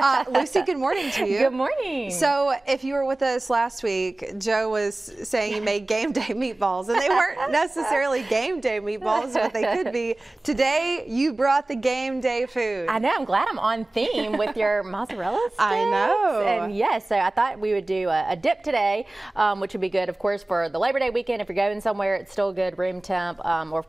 Uh, Lucy, good morning to you. Good morning. So, if you were with us last week, Joe was saying you made game day meatballs, and they weren't necessarily game day meatballs, but they could be. Today, you brought the game day food. I know. I'm glad I'm on theme with your mozzarella sticks. I know. And yes, so I thought we would do a, a dip today, um, which would be good, of course, for the Labor Day weekend. If you're going somewhere, it's still good, room temp, um, or of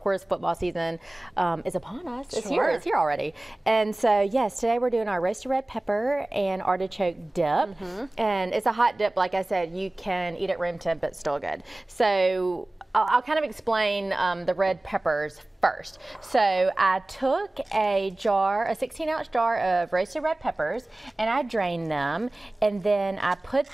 course, football season um, is upon us. It's here. It's here already. And so, yes, today we're doing our roasted red pepper and artichoke dip. Mm-hmm. And it's a hot dip. Like I said, you can eat at room temp. It's still good. So I'll, I'll kind of explain um, the red peppers first. So I took a jar, a 16 ounce jar of roasted red peppers, and I drained them, and then I put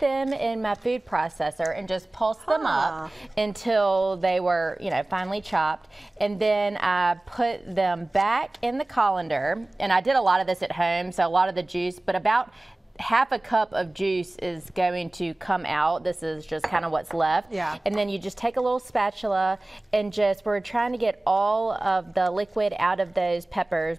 them in my food processor and just pulsed them up until they were, you know, finely chopped. And then I put them back in the colander, and I did a lot of this at home, so a lot of the juice, but about half a cup of juice is going to come out. This is just kind of what's left. Yeah. And then you just take a little spatula and just, we're trying to get all of the liquid out of those peppers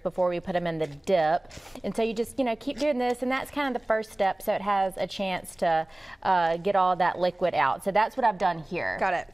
before we put them in the dip. And so you just, you know, keep doing this and that's kind of the first step so it has a chance to uh, get all that liquid out. So that's what I've done here. Got it.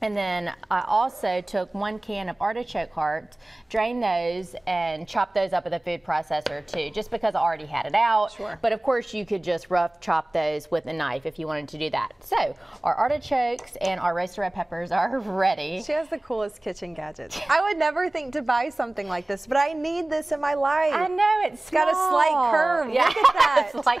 And then I also took one can of artichoke hearts, drained those, and chopped those up with a food processor too, just because I already had it out. Sure. But of course, you could just rough chop those with a knife if you wanted to do that. So our artichokes and our roasted red peppers are ready. She has the coolest kitchen gadgets. I would never think to buy something like this, but I need this in my life. I know it's got a slight curve. Yeah, Look at that. slight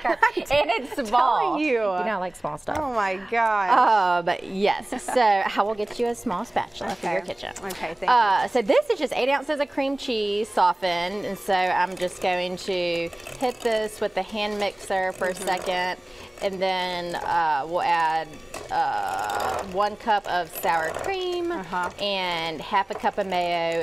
curve, and it's small. telling you. you know, I like small stuff. Oh my god. Um, yes. So I will get you a small spatula for your kitchen. Okay, thank you. uh, So this is just eight ounces of cream cheese softened, and so I'm just going to hit this with the hand mixer for Mm-hmm. a second, and then uh, we'll add uh, one cup of sour cream Uh-huh. and half a cup of mayo,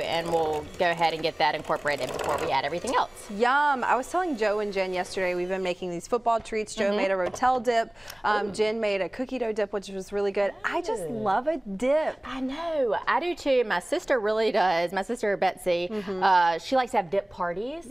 and we'll go ahead and get that incorporated before we add everything else. Yum. I was telling Joe and Jen yesterday we've been making these football treats. Joe Mm-hmm. made a rotel dip. Um, Jen made a cookie dough dip, which was really good. I just love a dip. I know. I do too. My sister really does. My sister Betsy, uh, she likes to have dip parties.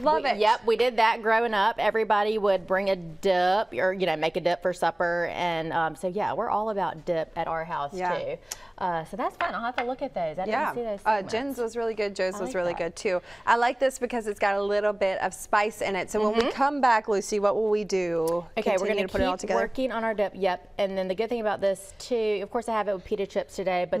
Love We- it. Yep, we did that growing up. Everybody would bring a dip or you know make a dip for supper, and um, so yeah, we're all about dip at our house Yeah. too. Uh, so that's fun. I'll have to look at those. I Yeah. didn't see those. Uh. Jen's was really good. Joe's I was really that. good too. I like this because it's got a little bit of spice in it. So when we come back, Lucy, what will we do? Mm-hmm. Okay, we're going to put it all together. working on our dip. Yep. And then the good thing about this too, of course, I have it with pita chips today, but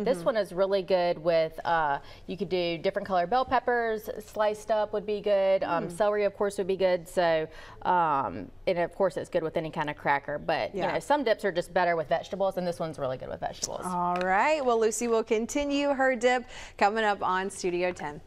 Mm-hmm. this one is really good with. Uh, you could do different color bell peppers, sliced up would be good. Mm. Um, celery, of course, would be good. So, um, and of course, it's good with any kind of cracker. But Yeah. you know, some dips are just better with vegetables, and this one's really good with vegetables. All right. Well, Lucy will continue her dip coming up on Studio 10.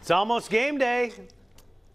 It's almost game day.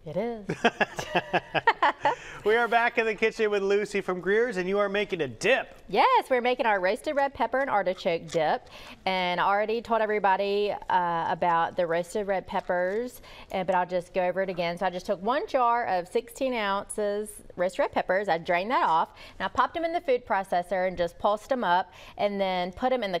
It is. We are back in the kitchen with Lucy from Greer's, and you are making a dip. Yes, we're making our roasted red pepper and artichoke dip. And I already told everybody uh, about the roasted red peppers, and, but I'll just go over it again. So I just took one jar of 16 ounces roasted red peppers. I drained that off, and I popped them in the food processor and just pulsed them up, and then put them in the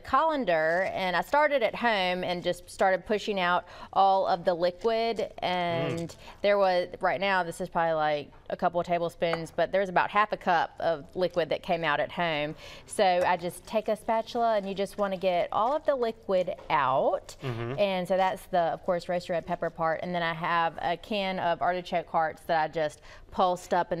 colander. And I started at home and just started pushing out all of the liquid. And there was, right now, this is probably like a couple of tablespoons, but there's about half a cup of liquid that came out at home. So I just take a spatula and you just want to get all of the liquid out. Mm-hmm. And so that's the, of course, roasted red pepper part. And then I have a can of artichoke hearts that I just pulsed up in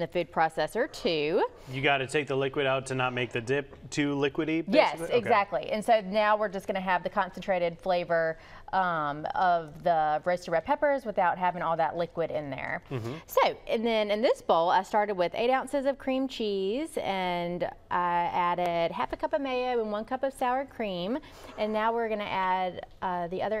the food processor too. You got to take the liquid out to not make the dip too liquidy. Yes. Okay. exactly. And so now we're just going to have the concentrated flavor um, of the roasted red peppers without having all that liquid in there. Mm-hmm. So, and then in this bowl, I started with eight ounces of cream cheese and I added half a cup of mayo and one cup of sour cream. And now we're going to add uh, the other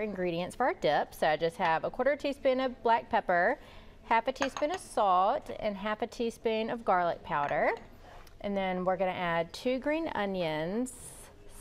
ingredients for our dip. So I just have a quarter teaspoon of black pepper, half a teaspoon of salt, and half a teaspoon of garlic powder. And then we're going to add two green onions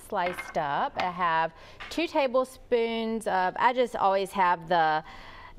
sliced up. I have two tablespoons of, I just always have the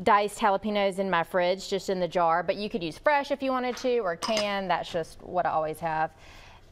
diced jalapenos in my fridge, just in the jar, but you could use fresh if you wanted to or canned. That's just what I always have.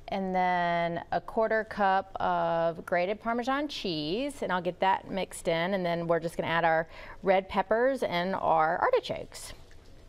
And then a quarter cup of grated Parmesan cheese, and I'll get that mixed in. And then we're just gonna add our red peppers and our artichokes.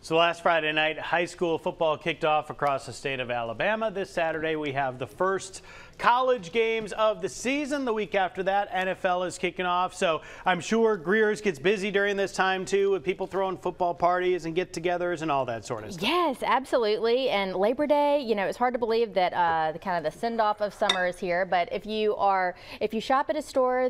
So last Friday night, high school football kicked off across the state of Alabama. This Saturday, we have the first college games of the season. The week after that, NFL is kicking off. So I'm sure Greer's gets busy during this time too, with people throwing football parties and get-togethers and all that sort of stuff. Yes, absolutely. And Labor Day, you know, it's hard to believe that uh, the kind of the send-off of summer is here. But if you are, if you shop at a store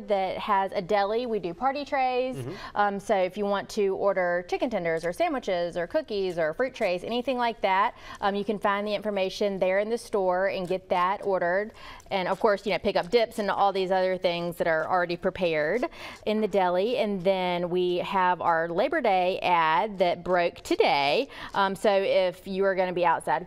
that has a deli, we do party trays. Mm-hmm. Um, so if you want to order chicken tenders or sandwiches or cookies or fruit trays, anything like that, um, you can find the information there in the store and get that ordered. And of course, you know, pick up dips and all these other things that are already prepared in the deli. And then we have our Labor Day ad that broke today. Um, so if you are going to be outside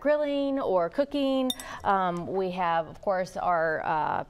grilling or cooking, um, we have, of course, our uh,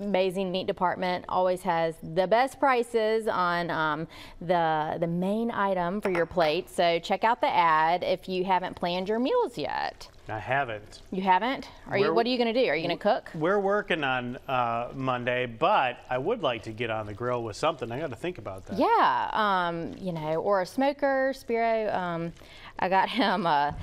amazing meat department always has the best prices on um, the the main item for your plate. So check out the ad if you haven't planned your meals yet. I haven't. You haven't? Are you? We're- What are you going to do? Are you going to cook? We're working on uh, Monday, but I would like to get on the grill with something. I got to think about that. Yeah, um, you know, or a smoker. Spiro, um, I got him a,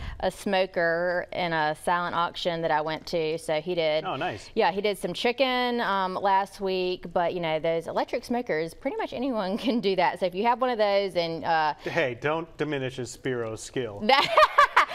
a smoker in a silent auction that I went to. So he did. Oh, nice. Yeah, he did some chicken um, last week, but you know, those electric smokers, pretty much anyone can do that. So if you have one of those and uh, Hey, don't diminish a Spiro's skill.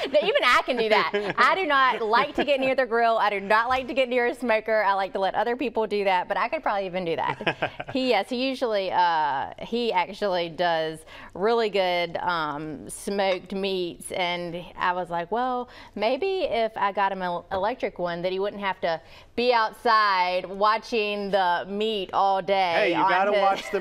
Even I can do that. I do not like to get near the grill. I do not like to get near a smoker. I like to let other people do that, but I could probably even do that. he yes, he usually uh, he actually does really good um, smoked meats, and I was like, well, maybe if I got him an electric one, that he wouldn't have to be outside watching the meat all day. Hey, you got to his- watch the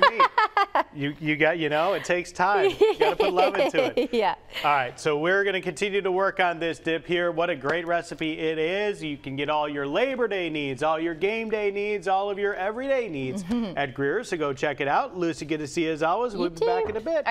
meat. you you got you know it takes time. You got to put love into it. yeah. All right, so we're going to continue to work on this dip here. What a great recipe it is. You can get all your Labor Day needs, all your game day needs, all of your everyday needs mm-hmm. at Greer. So go check it out. Lucy, good to see you as always. We'll You be back in a bit.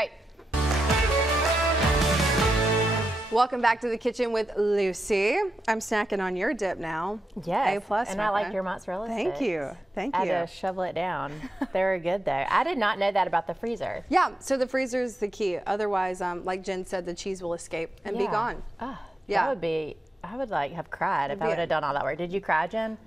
Welcome back to the kitchen with Lucy. I'm snacking on your dip now. Yes. A plus. And I like your mozzarella Thank sticks. you. Thank I you. had to shovel it down. they were good though. I did not know that about the freezer. Yeah, so the freezer is the key. Otherwise, um, like Jen said, the cheese will escape and be gone. Oh, Yeah. That would be. I would like have cried if I would have done all that work. Did you cry, Jen?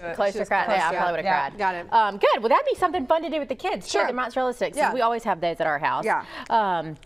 She Close to was cry. close, yeah, I probably would have Yeah, cried. got it. Um, good. Well, that'd be something fun to do with the kids. Sure. The mozzarella sticks. Yeah. We always have those at our house. Yeah. Um,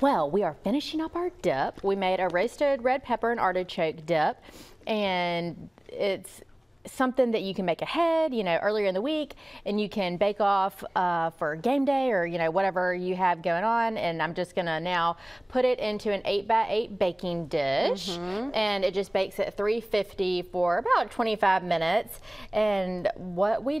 well, we are finishing up our dip. We made a roasted red pepper and artichoke dip, and it's something that you can make ahead, you know, earlier in the week, and you can bake off uh, for game day or you know whatever you have going on. And I'm just gonna now put it into an eight by eight baking dish, and it just bakes at 350 for about 25 minutes. And what we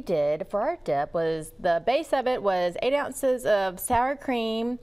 did for our dip was the base of it was eight ounces of sour cream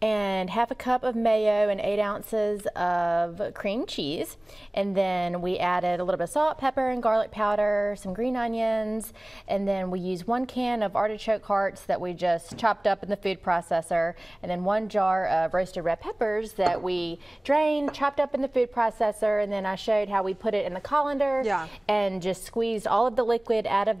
and half a cup of mayo and eight ounces of cream cheese. And then we added a little bit of salt, pepper, and garlic powder, some green onions, and then we used one can of artichoke hearts that we just chopped up in the food processor, and then one jar of roasted red peppers that we drained, chopped up in the food processor, and then I showed how we put it in the colander Yeah. and just squeezed all of the liquid out of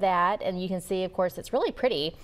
that. And you can see, of course, it's really pretty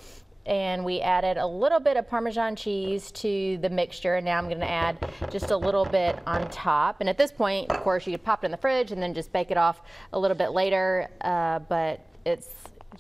and we added a little bit of Parmesan cheese to the mixture. And now I'm going to add just a little bit on top. And at this point, of course, you could pop it in the fridge and then just bake it off a little bit later. Uh, but it's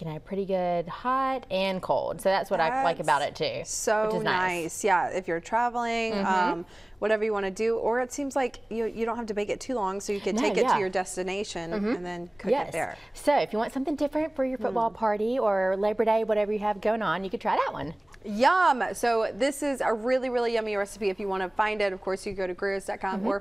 you know pretty good hot and cold. So that's what I like about it too. So nice. nice. Yeah, if you're traveling, Mm-hmm. um, whatever you want to do, or it seems like you, you don't have to bake it too long, so you can No, take it yeah. To your destination and then cook yes. it there. So if you want something different for your football party or Labor Day, whatever you have going on, you could try that one. Yum! So this is a really, really yummy recipe. If you want to find it, of course, you go to greers.com Mm-hmm. or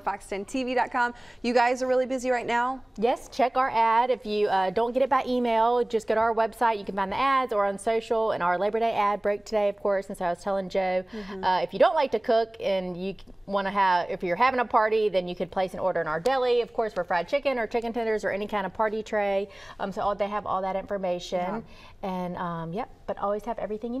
fox10tv.com. You guys are really busy right now. Yes, check our ad. If you uh, don't get it by email, just go to our website. You can find the ads or on social. And our Labor Day ad broke today, of course. And so I was telling Joe, uh, if you don't like to cook and you want to have, if you're having a party, then you could place an order in our deli, of course, for fried chicken or chicken tenders or any kind of party tray. Um, so all, they have all that information. And um, yep, but always have everything you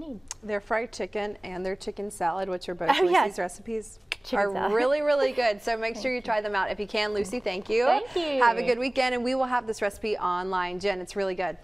need. Their fried chicken and their chicken salad, which are both Oh, Lucy's yes. recipes, Chicken are salad. really, really good. So make sure you try them out if you can. Lucy, thank you. Thank you. Have a good weekend, and we will have this recipe online. Jen, it's really good.